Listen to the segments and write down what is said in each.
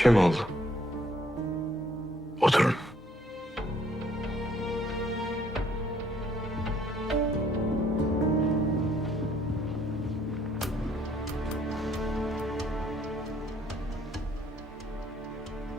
şey mi oldu? Oturun.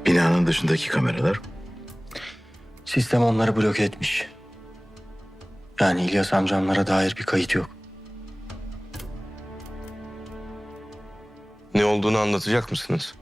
Binanın dışındaki kameralar Sistem onları bloke etmiş. Yani İlyas amcamlara dair bir kayıt yok. Ne olduğunu anlatacak mısınız?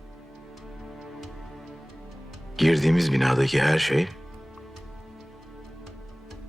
Girdiğimiz binadaki her şey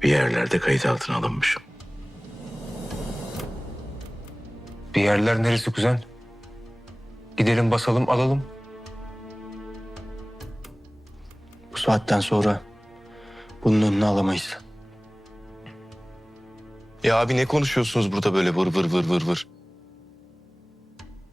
bir yerlerde kayıt altına alınmış. Bir yerler neresi kuzen? Gidelim basalım alalım. Bu saatten sonra bunun önünü alamayız. Ya abi ne konuşuyorsunuz burada böyle vır vır vır vır vır?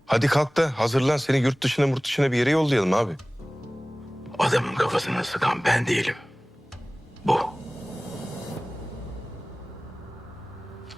Hadi kalk da hazırlan seni yurt dışına yurt dışına bir yere yollayalım abi. Adamın kafasına sıkan ben değilim. Bu.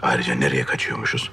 Ayrıca nereye kaçıyormuşuz?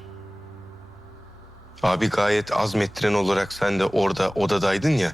Abi gayet azmettiren olarak sen de orada odadaydın ya.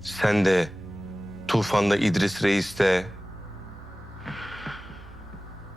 Sen de Tufan'da İdris Reis de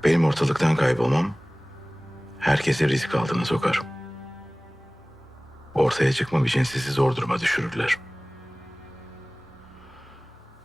Benim ortalıktan kaybolmam herkese risk altına sokar. Ortaya çıkmam için sizi zor duruma düşürürler.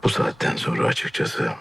Bu saatten sonra açıkçası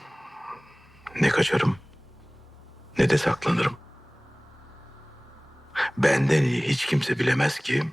ne kaçarım ne de saklanırım. Benden iyi hiç kimse bilemez ki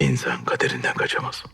insan kaderinden kaçamaz.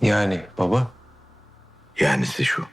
Yani baba. Yanisi şu.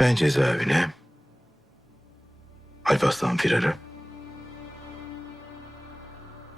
Ben cezaevine Alparslan firarı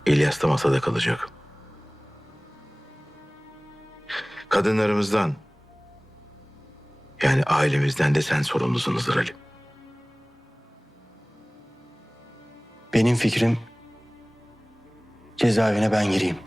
İlyas da masada kalacak. Kadınlarımızdan yani ailemizden de sen sorumlusun Hızır Ali. Benim fikrim cezaevine ben gireyim.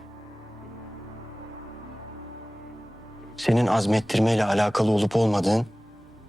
Senin azmettirmeyle alakalı olup olmadığın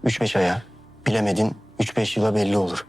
3-5 aya, bilemedin 3-5 yıla belli olur.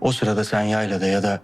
O sırada sen yaylada ya da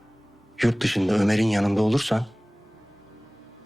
yurt dışında Ömer'in yanında olursan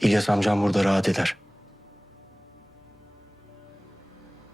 İlyas amcam burada rahat eder.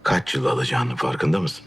Kaç yıl alacağının farkında mısın?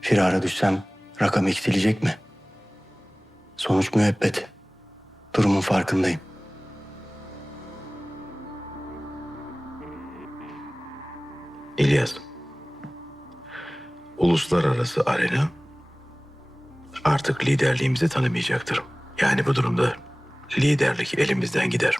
Firara düşsem rakam eksilecek mi? Sonuç müebbet. Durumun farkındayım. İlyas. Uluslararası arena artık liderliğimizi tanımayacaktır. Yani bu durumda liderlik elimizden gider.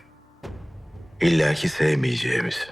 İlla ki sevmeyeceğimiz,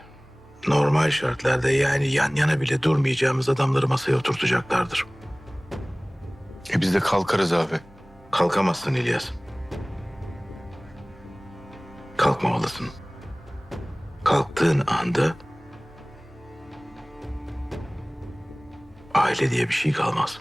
normal şartlarda yani yan yana bile durmayacağımız adamları masaya oturtacaklardır. e biz de kalkarız abi. Kalkamazsın İlyas. Kalkmamalısın. Kalktığın anda aile diye bir şey kalmaz.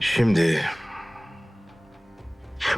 Şimdi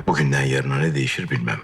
bugünden yarına ne değişir bilmem.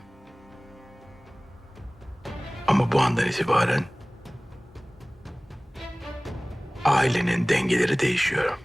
Ama bu andan itibaren ailenin dengeleri değişiyor.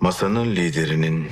Masanın liderinin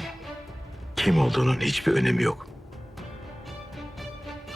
kim olduğunun hiçbir önemi yok.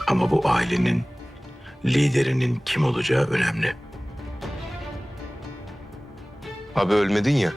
Ama bu ailenin liderinin kim olacağı önemli. Abi ölmedin ya.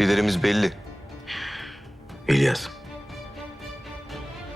Liderimiz belli. İlyas,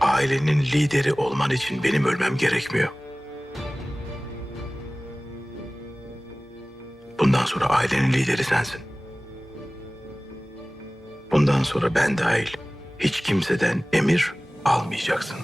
ailenin lideri olman için benim ölmem gerekmiyor. Bundan sonra ailenin lideri sensin. Bundan sonra ben dahil hiç kimseden emir almayacaksın.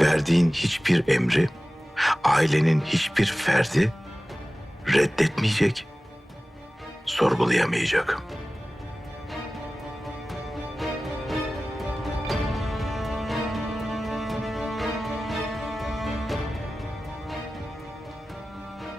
Verdiğin hiçbir emri ailenin hiçbir ferdi reddetmeyecek, sorgulayamayacak.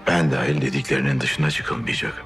Ben dahil dediklerinin dışına çıkılmayacak.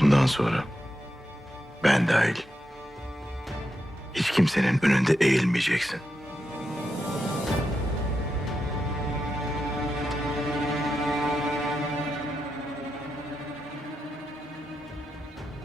Bundan sonra ben dahil hiç kimsenin önünde eğilmeyeceksin.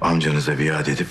Amcanıza biat edip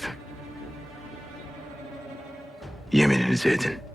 yemininizi edin.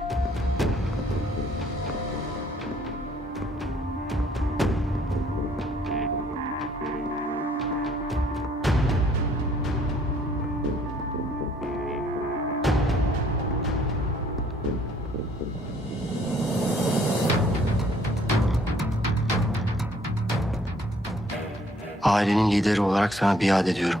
Ailenin lideri olarak sana biat ediyorum.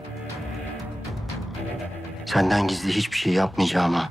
Senden gizli hiçbir şey yapmayacağıma,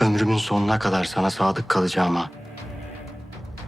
ömrümün sonuna kadar sana sadık kalacağıma,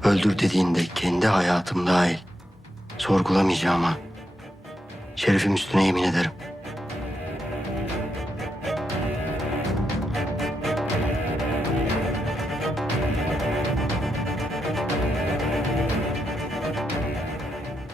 öldür dediğinde kendi hayatım dahil sorgulamayacağıma, şerefim üstüne yemin ederim.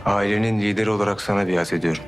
Ailenin lideri olarak sana biat ediyorum.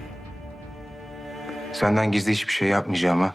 Senden gizli hiçbir şey yapmayacağıma...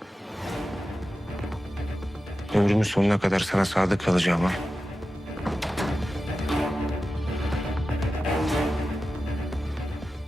...ömrümün sonuna kadar sana sadık kalacağıma...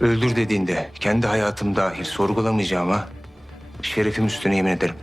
...öldür dediğinde kendi hayatım dahil sorgulamayacağıma... ...şerefim üstüne yemin ederim.